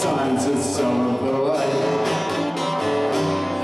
science is so polite.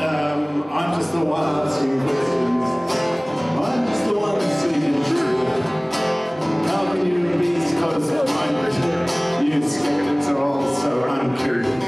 Um, I'm just the one asking questions. I'm just the one seeing truth. How can you be so minded? You skeptics are all so uncouth.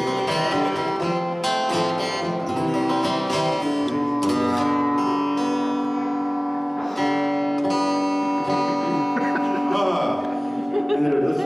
Ah.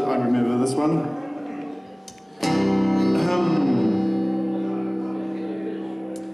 I remember this one.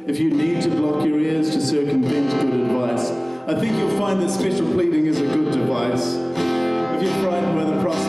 If you need to block your ears to circumvent good advice, I think you'll find that special pleading is a good device. If you're frightened by the prospect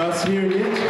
that's here it.